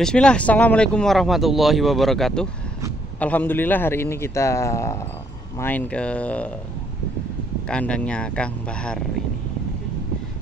Bismillah, Assalamualaikum warahmatullahi wabarakatuh. Alhamdulillah hari ini kita main ke kandangnya Kang Bahar ini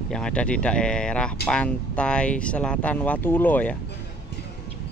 Yang ada di daerah pantai selatan Watulo ya.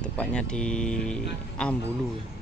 Tepatnya di Ambulu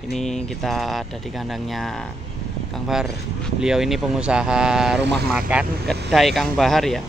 Ini kita ada di kandangnya Kang Bahar. Beliau ini pengusaha rumah makan Kedai Kang Bahar ya.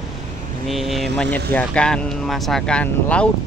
Ini menyediakan masakan laut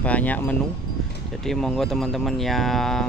banyak menu. Jadi monggo teman-teman yang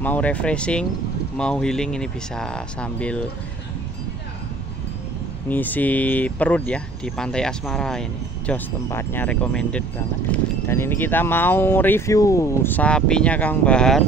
mau refreshing mau healing ini bisa sambil ngisi perut ya di pantai asmara ini. Jos tempatnya recommended banget. Dan ini kita mau review sapinya Kang Bahar.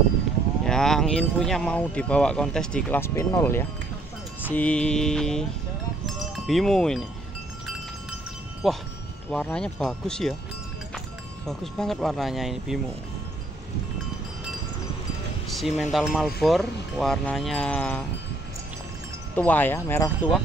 Yang infonya mau dibawa kontes di kelas P0 ya. Si Bimo ini. Wah warnanya bagus ya. Bagus banget warnanya ini Bimo si mental malbor warnanya tua ya merah tua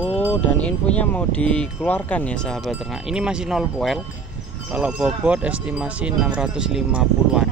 Oh dan infonya mau dikeluarkan ya sahabat ternak ini masih nol poel kalau bobot estimasi 650an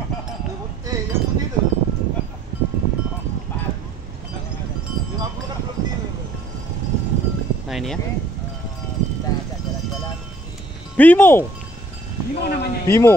nah ini ya Bimo. Bimo namanya. Bimo.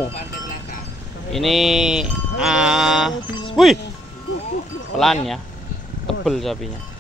Ini ah, uh, wih. Pelan ya. Tebel sapinya.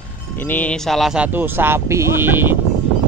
Ini salah satu sapi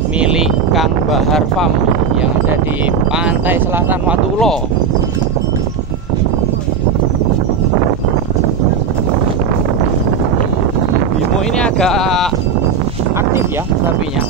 milik Kang Bahar Farm yang ada di pantai selatan Watulo. Bimo ini agak aktif ya sapinya.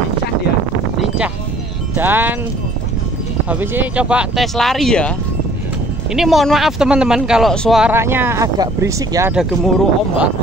Lincah dia, lincah dan habis ini coba tes lari ya ini mohon maaf teman-teman kalau suaranya agak berisik ya ada gemuruh ombak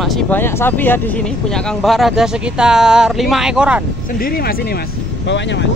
masih banyak sapi ya di sini. Punya Kang Bahar ada sekitar lima ekoran. Sendiri mas ini mas. Bawanya mas.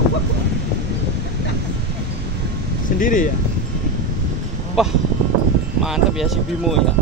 Sendiri ya? Wah mantap ya si Bimo ya.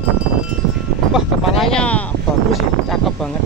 Wah kepalanya bagus sih. Cakep banget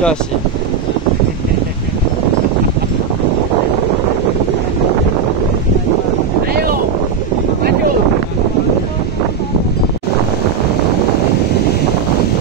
Wah, jos ya. Ayo, maju.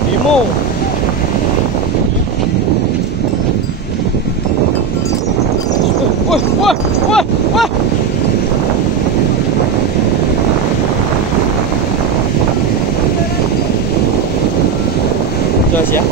Bimo. Wah, wah, wah, wah. Jos ya.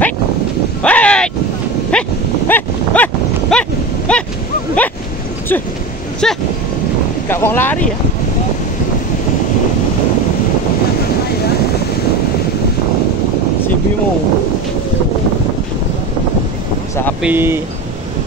Hei, hei, hei, hei, hei, hei, hei, hei, cih, cih, gak mau lari ya. Si Bimo, sapi,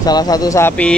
salah satu sapi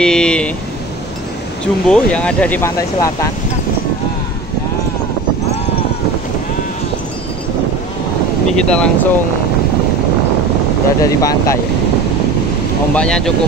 jumbo yang ada di pantai selatan. Ini kita langsung berada di pantai. Ombaknya cukup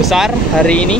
besar hari ini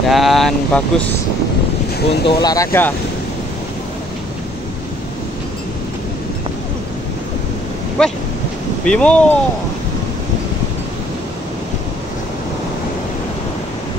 dan bagus untuk olahraga. Weh Bimo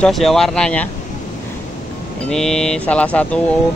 jos ya warnanya ini salah satu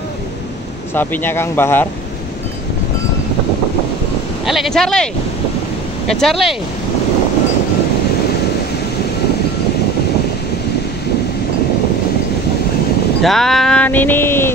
sapinya Kang Bahar Ele kejar le Kejar le. Dan ini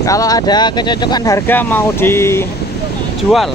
kalau ada kecocokan harga mau dijual.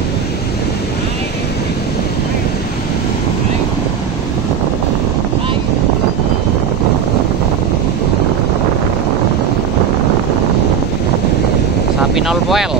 tapi nol fuel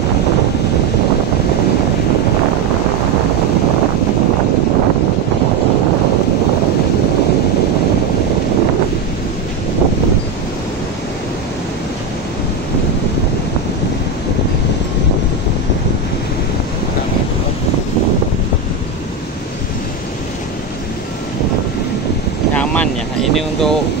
nyaman ya ini untuk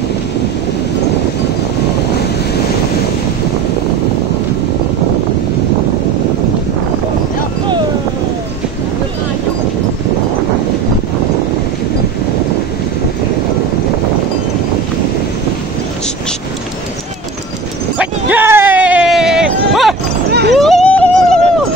Yeay! Wah! Wuh!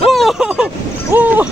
Wuh! Wuh!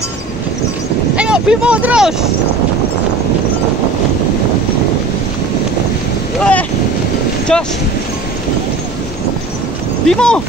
Ayo Bimo terus. Wah! Jos. Bimo.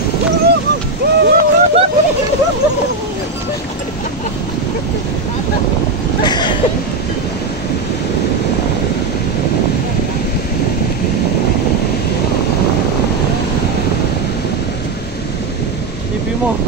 Si Bimo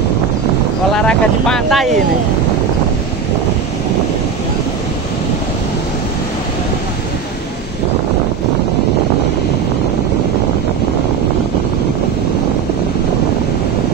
olahraga di pantai ini.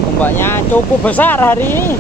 Ombaknya cukup besar hari ini.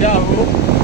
Jauh.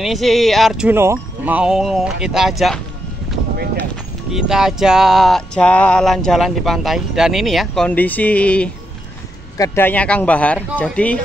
ini si Arjuno mau kita ajak kita ajak jalan-jalan di pantai dan ini ya kondisi kedainya Kang Bahar. Jadi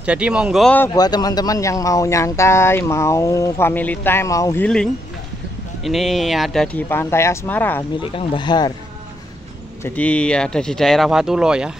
jadi monggo buat teman-teman yang mau nyantai, mau family time, mau healing. Ini ada di Pantai Asmara milik Kang Bahar. Jadi ada di daerah Watulo ya.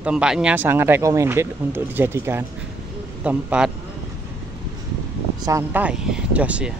Tempatnya sangat recommended untuk dijadikan tempat santai jos ya.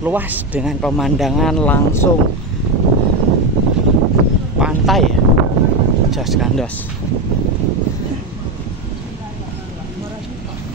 Luas dengan pemandangan langsung. Pantai ya. Jos kandos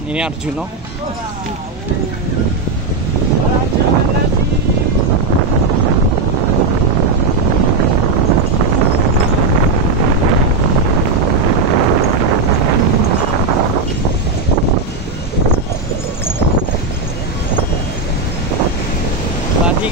ini Arjuno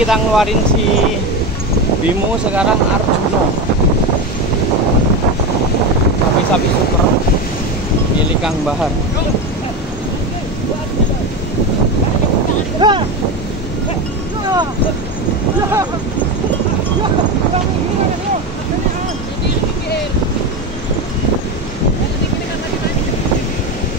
kita ngeluarin si Bimo sekarang Arjuno. Sapi-sapi super milik Kang Bahar.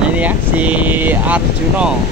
Nah, ini ya si Arjuno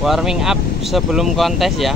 warming up sebelum kontes ya.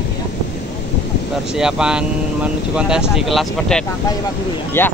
Persiapan menuju kontes di kelas pedet. Ya.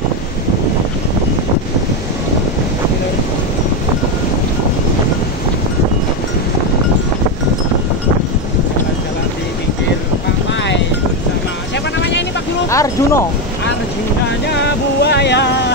Arjuno Arjunanya buaya.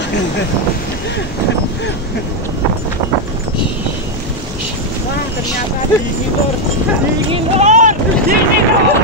Wah ternyata dingin lor, dingin lor, dingin lor.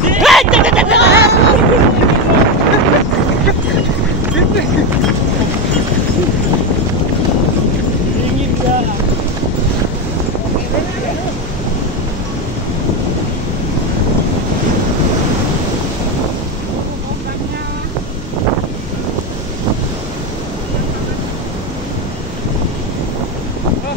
Dingin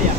ya.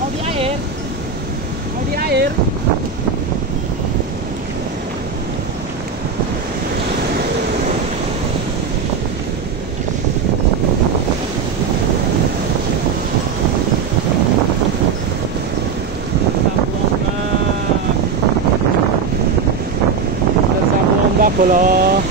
Mau di air? Mau di air? Ombak bolo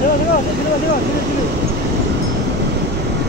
Sini, sini, sini, sini, sini, sini.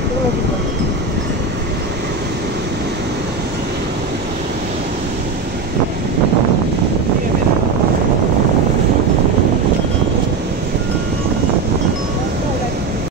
Sini, sini.